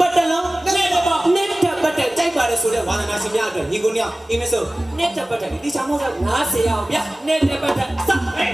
ပတ်တလုံးနဲ့ပေါ့နဲ့တက်ပတ်တက်ကြိုက်ပါတယ်ဆိုတဲ့ဝါသနာရှင်များအတွက်ညီကိုနှစ်ယောက်အင်းမဆိုနဲ့တက်ပတ်တက်ဒီချာမောက90အောင်ဗျနဲ့တက်ပတ်တက်စဟဲ့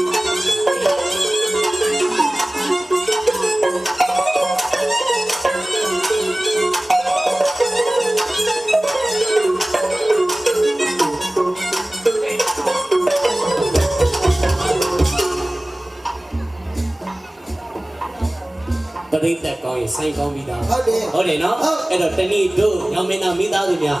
ပရိသတ်ကောင်းရင်ဆိုင်ကောင်းပြီးသားဟုတ်တယ်ဟုတ်တယ်နော်ဟုတ်အဲ့တော့တနည်းတို့ညောင်မင်းသားမိသားစုများ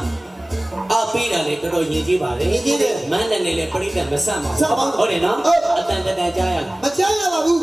အပေးတာလေတော်တော်ယဉ်ကျေးပါလေယဉ်ကျေးတယ်မန်းတယ်လေပရိသတ်မဆန့်ပါဆန့်ပါဘူးဟုတ်တယ်နော်ဟုတ်အတန်တန်ကြားရမကြားရပါဘူး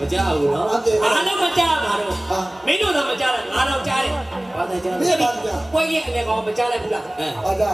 မကြားဘူးနော်ဟုတ်တယ်အားလုံးမကြားပါတော့ဟာမင်းတို့တော့မကြားတာငါတော့ကြားတယ်ဘာသာကြားမင်းပါကြားပွဲကြီးအနေကောင်မကြားလိုက်ဘူးလားအဲဟာဒါ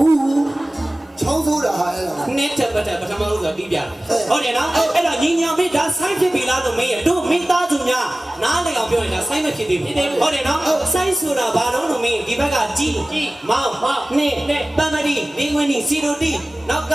ဦး ချောင်းဆိုးတာဟာအဲ့ဒါနဲ့တက်ပတ်တက်ပထမဦးဆိုတီးပြတယ်ဟုတ်ဟုတ်တယ်နော်အဲ့တော့ညီညာမိဒါဆိုင်ဖြစ်ပြီလားလို့မင်းရတို့မိသားစုများနားလေအောင်ပြောရင်ဒါဆိုင်မဖြစ်သေးဘူးဟုတ်တယ်နော်ဆိုင်ဆိုတာဘာလို့လို့မင်းဒီဘက်ကကြီးမောင်နဲ့နဲ့ပမရီလင်းဝင်းနီစီရိုတီနောက်က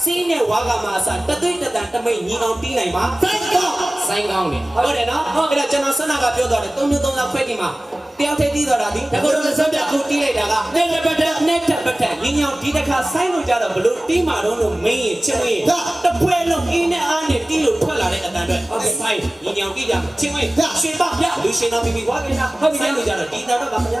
စီးနဲ့ဝါကမာအစတသွေးတတန်တမိတ်ညီအောင်တီးနိုင်ပါဆိုင်ကောင်းဆိုင်ကောင်းတယ်ဟုတ်တယ်နော်အဲ့တော့ကျွန်တော်ဆန္ဒကပြောတော့တယ်၃မျိုး၃လောက်ခွဲဒီမှာ တယောက်တည်းတီးတော့တာဒီတကောတော့စက်ပြခုတီးလိုက်တာကနဲ့တက်ပတ်တက်နဲ့တက်ပတ်တက်ညီညောင်ဒီတစ်ခါဆိုင်လို့ကြတော့ဘလို့တီးမှာတော့လို့မင်းရင်ချင်ဝင်တပွဲလုံးအင်းနဲ့အားနဲ့တီးလို့ထွက်လာတဲ့အတန်အတွက်ဆိုင်ညီညောင်တီးကြချင်းဝင်ရွှေပပြလူရှင်တော်ပြီးပြီးဝါကိန်းဟုတ်ပြီဆိုင်လို့ကြတော့ဒီတန်တော့ကမညာ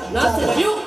နားစပြုတ်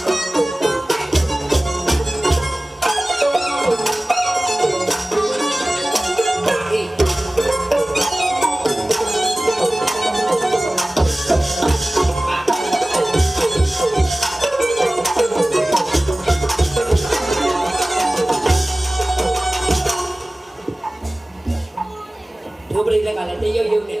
ပရိသက်ကလည်းတရုပ်ရုပ်နဲ့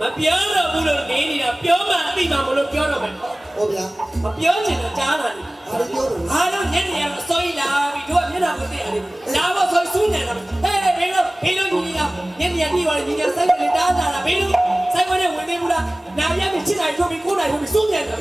မပြောတော့ဘူးလို့နေနေတာပြောမှသိမှာမလို့ပြောတော့မယ်ဟုတ်ဗျာမပြောချင်တော့ကြားလာတယ်ဘာလို့ပြောလို့လဲအားလုံးညနေရတော့စိုးရိမ်လာပြီတို့ကမျက်နှာကိုသိရတယ်လာတော့ဆိုစူးနေတာဟဲ့ဘယ်လိုဘယ်လိုညီညာညနေရပြီးသွားတယ်ညီညာဆိုင်ကလေးတားတာလားဘယ်လိုဆိုင်ကနေဝင်နေဘူးလားနာရပြီချစ်နိုင်ထုတ်ပြီးကိုယ်နိုင်ထုတ်ပြီးစူးနေတာ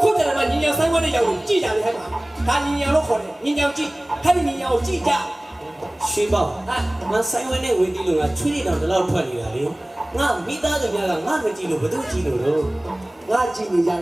ခုတည်းကညီညာဆိုင်ကနေရောက်ကြည့်ကြတယ်ဟဲ့မှာဒါညီညာလို့ခေါ်တယ်ညီညာကြည့်ဟဲ့ညီညာကိုကြည့်ကြ ရွှေပေါ့ငါဆိုင်ဝင်နဲ့ဝင်တီးလို့ငါချွေးနေတော့ဒီလောက်ထွက်နေတာလေငါမိသားစုများကငါမကြည့်လို့ဘယ်သူကြည့်လို့တော့ငါကြည့်နေကြတာ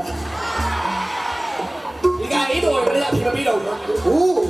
ဒီကလေးတော့လည်းအပြမပြီးတော့ဘူးဟူးအ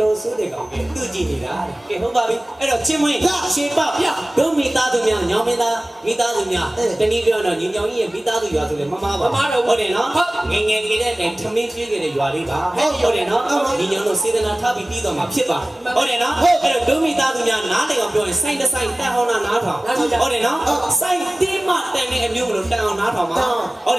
တော်ဆိုးတဲ့ကောင်ကသူ့ကြည့်နေတာကဲဟုတ်ပါပြီအဲ့တော့ချင်းမွေးရရှေးပေါက်ရတို့မိသားစုများညောင်မင်းသားမိသားစုများအေးတနည်းပြောတော့ညီညောင်ကြီးရဲ့မိသားစုရွာဆိုလေမမားပါမမားတော့ဘူးဟုတ်တယ်နော်ဟုတ်ငယ်ငယ်ကြီးတဲ့တိုင်ထမင်းပြေးကြတဲ့ရွာလေးပါဟုတ်ဟုတ်တယ်နော်ဟုတ်ပါညီညောင်တို့စေတနာထားပြီးပြီးတော့မှာဖြစ်ပါမှန်ဟုတ်တယ်နော်ဟုတ်အဲ့တော့တို့မိသားစုများနားတယ်အောင်ပြောရင်စိုက်တစ်စိုက်တက်အောင်နားထောင်နားထောင်ကြဟုတ်တယ်နော်ဟုတ်စိုက်တင်း မတန်တဲ့အမျိုးလို့တက်အောင်နားထောင်ပါဟုတ်ဟုတ်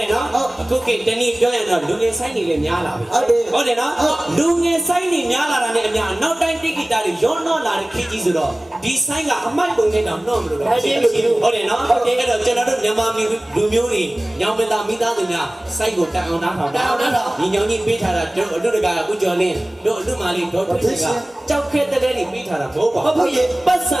တယ်နော်ဟုတ်အခုခေတ်တနည်းပြောရင်တော့လူငယ်ဆိုင်နေလည်းများလာပြီဟုတ်တယ်ဟုတ်တယ်နော်ဟုတ်လူငယ်ဆိုင်နေများလာတာနဲ့အများနောက်တိုင်းတိဂီတာတွေရောနှောလာတဲ့ခေတ်ကြီးဆိုတော့ဒီဆိုင်ကအမိုက်ပုံနဲ့တော့နှော့မလို့တော့ဟုတ်တယ်လို့ဟုတ်တယ်နော်ဟုတ်တယ်အဲ့တော့ကျွန်တော်တို့မြန်မာမျိုးလူမျိုးတွေညောင်မင်းသားမိသားစုများစိုက်ကိုတက်အောင်နားထောင်တက်အောင်နားထောင်ညီညောင်ကြီးပေးထားတာတို့အလူတကာကဦးကျော်လင်းတို့အလူမာလေးတို့ပြည်ကကြောက်ခဲတဲ့တဲ့တွေပေးထားတာမဟုတ်ပါဟုတ်ပြီပတ်စံ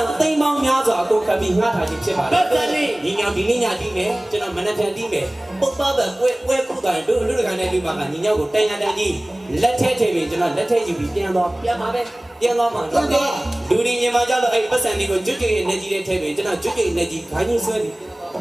သိမ်းပေါင်းများစွာအကုန်ခပ်ပြီးငှားထားခြင်းဖြစ်ပါတပတ်ယ်စံလေးညီညောင်ဒီနေ့ညတီးမယ်ကျွန်တော်မနက်ဖြန်တီးမယ်ပုတ်ပါပဲကွဲကွဲခုတိုင်းတို့အလူတကာနဲ့ဒီမှာကညီညောင်ကိုတန်ရတန်ကြီးလက်ထဲထည့်ပြီးကျွန်တော်လက်ထဲယူပြီးပြန်တော့ပြန်ပါပဲပြန်သွားမှာပြန်သွားလူဒီညီမကြောက်လို့အဲ့ပတ်စံတွေကိုကျွတ်ကျွတ်ရဲ့နေကြီးတွေထည့်ပြီးကျွန်တော်ကျွတ်ကျွတ်ရဲ့နေကြီးခိုင်းချင်းဆွဲပြီး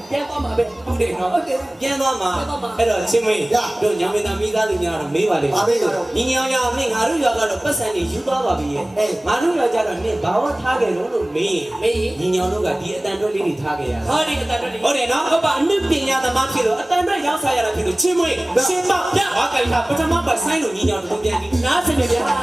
ပြန်သွားမှာပဲဟုတ်တယ်နော်ဟုတ်တယ်ပြန်သွားမှာပြန်သွားမှာအဲ့တော့ချင်းမင်းရတို့ညောင်မင်းသားမိသားစုများတော့မေးပါလေဘာမေးကြတော့ညီညောင်ရမင်းငါတို့ရွာကတော့ပတ်စံတွေယူသွားပါပြီရဲ့အေးငါတို့ရွာကြတော့နင့်ဘာဝထားခဲ့တော့လို့မေးရင်မေးရင်ညီညောင်တို့ကဒီအတန်တွဲလေးတွေထားခဲ့ရတာဟောဒီအတန်တွေဟုတ်တယ်နော်ဟုတ်ပါအနုပညာသမားဖြစ်လို့အတန်တွဲရောက်စားရတာဖြစ်လို့ချင်းမွေးရှင်းပါပြဘာကြိုင်တာပထမပတ်ဆိုင်လို့ညီညောင်တို့ပြန်ပြီးနားစင်ပြလောက်စားပါစား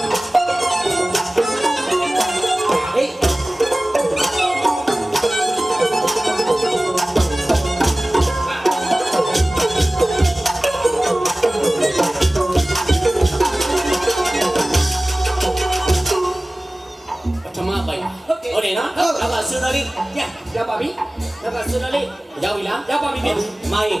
ပြီနောက်ကစရလေးရောက်ပြီလားရပါပြီလေမိုင်း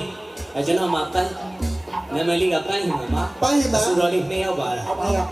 အဲကျွန်တော်မှပန်းနာမည်လေးကပန်းဟင်မှာပိုင်းရင်မှာစွန်တော်လေးနှစ်ယောက်ပါလားဟုတ်ပါရဲ့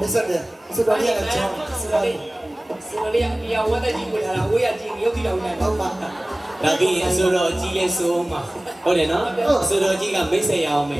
မစ္စတယ်စတော်ရတဲ့ချောင်းစစတော်ရလေးစရလေးအပြာဝတ်တဲ့ကြီးကိုလာတာဝေးရကြီးရုပ်ကြည့်တော့နေဟုတ်ပါဟဒါပြီးရင်အစိုးရအကြီးလဲဆိုးမှာဟုတ်တယ်နော်အစိုးရကြီးကမိတ်ဆက်ရအောင်မေ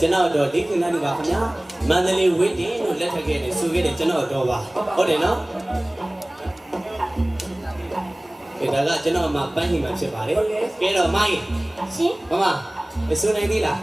ကျွန်တော်တော့ဒီခင်ဗျားတို့ပါခင်ဗျာမန္တလေးဝိတ်တင်လို့လက်ထပ်ခဲ့တယ်ဆိုခဲ့တယ်ကျွန်တော်တော့ပါဟုတ်တယ်နော် ဒီဒါကကျွန်တော်မှပန်းဟိမှဖြစ်ပါတယ်ကဲတော့မိုင်းရှင်မမအစိုးနိုင်သေးလား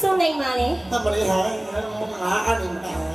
စုံနိုင်ပါလေအမလေးဟာငါအဲ့ဒီ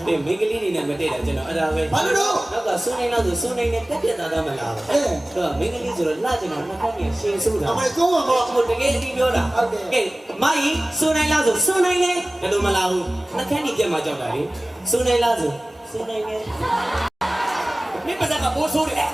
ဒီမိန်းကလေးတွေနဲ့မတည့်တာကျွန်တော်အဲ့ဒါပဲဘာလို့တော့နောက်ကစိုးနိုင်တော့ဆိုစိုးနိုင်နဲ့တက်ပြတ်သားသားမလားအဲတော့မိန်းကလေးဆိုတော့လှကျွန်တော်နှစ်ခါကြီးရှင်းစိုးတာအမလေးကောင်းပါတော့ဟိုတကယ်အတီးပြောတာဟုတ်ကဲ့ကဲမိုင်းစိုးနိုင်လားဆိုစိုးနိုင်လေဘယ်လိုမလားဘူးနှစ်ခါကြီးပြတ်မှကြောက်တာလေစိုးနိုင်လားဆိုစိုးနိုင်လေမင်းပါစကဘိုးဆိုးတယ်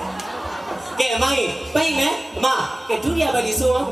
ကဲအမိုင်းပိတ်မယ်အမကဲဒုတိယဘက်ဒီစိုးအောင်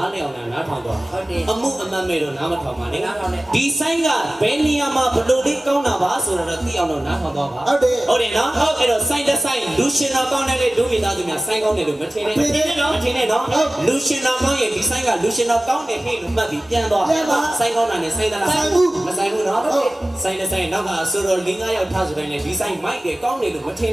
နားလည်အောင်နားထောင်တော့ဟုတ်တယ်အမှုအမှတ်မဲ့တော့နားမထောင်ပါနဲ့နားထောင်နဲ့ဒီဆိုင်ကဘယ်နေရာမှာဘလို့လေးကောင်းတာပါဆိုတော့သိအောင်တော့နားထောင်တော့ပါဟုတ်တယ်ဟုတ်တယ်နော်အဲ့တော့ဆိုင်တစ်ဆိုင်လူရှင်တော်ကောင်းတဲ့လေလူမိသားစုများဆိုင်ကောင်းတယ်လို့မထင်နဲ့မထင်နဲ့နော်မထင်နဲ့နော်လူရှင်တော်ကောင်းရဲ့ဒီဆိုင်ကလူရှင်တော်ကောင်းတယ်ဟဲ့လို့မှတ်ပြီးပြန်သွားပြန်သွားဆိုင်ကောင်းတာနဲ့ဆိုင်သလားဆိုင်ဘူးမဆိုင်ဘူးနော်ဟုတ်ဆိုင်တစ်ဆိုင်နောက်ကဆိုတော့၄၅ယောက်ထားဆိုတိုင်းလေဒီဆိုင်မိုက်တယ်ကောင်းတယ်လို့မထင်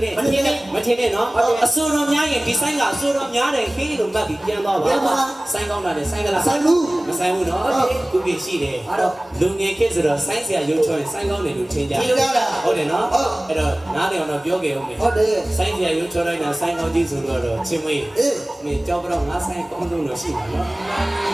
နဲ့မထင်နဲ့မထင်နဲ့နော်အဆိုတော်များရင်ဒီဆိုင်ကအဆိုတော်များတယ်ဟဲ့လို့မှတ်ပြီးပြန်သွားပါပြန်သွားဆိုင်ကောင်းတာနဲ့ဆိုင်သလားဆိုင်ဘူးမဆိုင်ဘူးနော်ဟုတ်ခုကိရှိတယ်အဲ့တော့လူငယ်ခေတ်ဆိုတော့ဆိုင်းဆရာရုပ်ချောရင်ဆိုင်းကောင်းတယ်လို့ထင်ကြထင်ကြတာဟုတ်တယ်နော်ဟုတ်အဲ့တော့နားတယ်အောင်တော့ပြောကြအောင်မယ်ဟုတ်တယ်ဆိုင်းဆရာရုပ်ချောလိုက်တာဆိုင်းကောင်းကြီးဆိုတော့တော့ချင်းမွေးအေးမင်းကြောက်တော့ငါဆိုင်းကောင်းလို့လို့ရှိပါနော်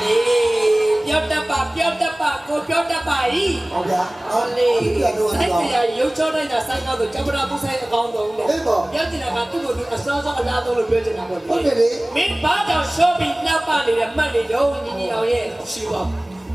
လေပြောတတ်ပါပြောတတ်ပါကိုပြောတတ်ပါဤဟုတ်ဗျာဟောလေဒီကတော့စိုတော့က်တရားရုပ်ချောတိုင်းတာစိုက်ကောက်ကိုကျမနာပူဆိုင်အကောင်းဆုံးတဲ့အေးပေါ့ပြောချင်တာကသူ့ကိုသူအစောဆုံးအလားဆုံးလို့ပြောချင်တာပေါ့ဟုတ်တယ်လေမင်းဘာကြောင့်ရှော့ ပြီးနောက်ပါနေတဲ့မှတ်နေတော့ညီညီအောင်ရဲ့ရှိပါ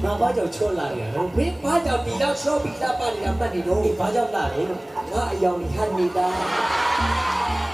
ငါဘာကြောင့်ချောလာနေရလဲမင်းဘာကြောင့်ဒီလောက်ရှော့ပြီးနောက်ပါနေတာမှတ်နေတော့ဒီဘာကြောင့်လာလဲလို့ငါအယောင်ကြီးဟန်နေတာ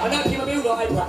အနာပြမမေးဘူးတော့အဲ့ဒါ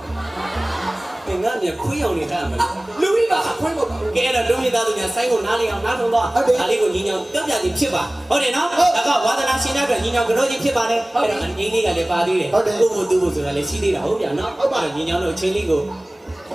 သင်ကမြေခွေးအောင်နေတာမလားလူကြီးပါခွင့်ဖို့ပါကဲအဲ့တော့လူမိသားစုများဆိုင်းကိုနားလည်အောင်နားထောင်တော့ဒါလေးကိုညီညောင်ပြောပြခြင်းဖြစ်ပါဟုတ်တယ်နော်ဒါကဝါသနာရှင်တဲ့အတွက်ညီညောင်ကြောကြီးဖြစ်ပါတယ်အဲ့တော့ညီလေးကလည်းပါသေးတယ်ကိုကိုသူ့ကိုဆိုတာလည်းရှိသေးတာဟုတ်ဗျာနော်ဟုတ်ပါညီညောင်တို့အချင်းလေးကို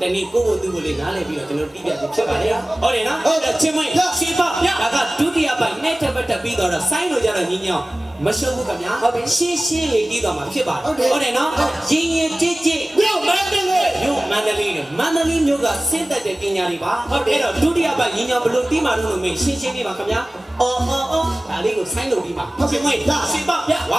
တနည်းကိုကိုသူ့ကိုလေးနားလည်ပြီးတော့ကျွန်တော်ပြပြခြင်းဖြစ်ပါတယ်ဟုတ်တယ်နော်အဲ့တော့ချင်းမွေးရှင်းပါဒါကဒုတိယပိုင်းနဲ့တက်ပတ်တက်ပြီးတော့ဆိုင်းလို့ကြတော့ညီညောင်မရှုပ်ဘူးခင်ဗျာဟုတ်ပြီရှင်းရှင်းလေးပြီးတော့မှာဖြစ်ပါတယ်ဟုတ်တယ်နော်ရင်ရင်ကြည်ကြည်ညောင်းမန်းတယ်လေမြို့မန္တလေးနဲ့မန္တလေးမြို့ကဆင်းသက်တဲ့ပညာတွေပါဟုတ်တယ်အဲ့တော့ဒုတိယပိုင်းညီညာဘလို့ပြီးမှလို့လို့မေးရှင်းရှင်းလေးပါခင်ဗျာအော်အော်အော်ဒါလေးကိုဆိုင်းလို့ပြီးပါဟုတ်ပြီမေးရှင်းပါဗျဝါ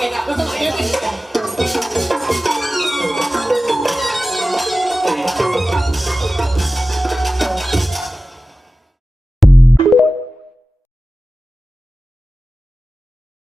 ကဲကဘာသာရေး